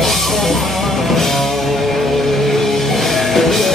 Oh, my God.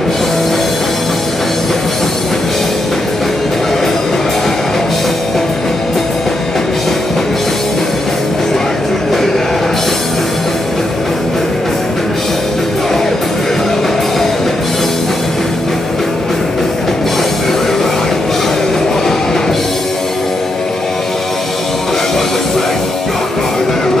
This is sick,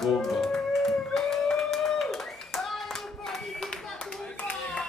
bomba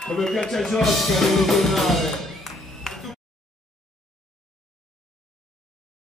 come piace a Giosca devo tornare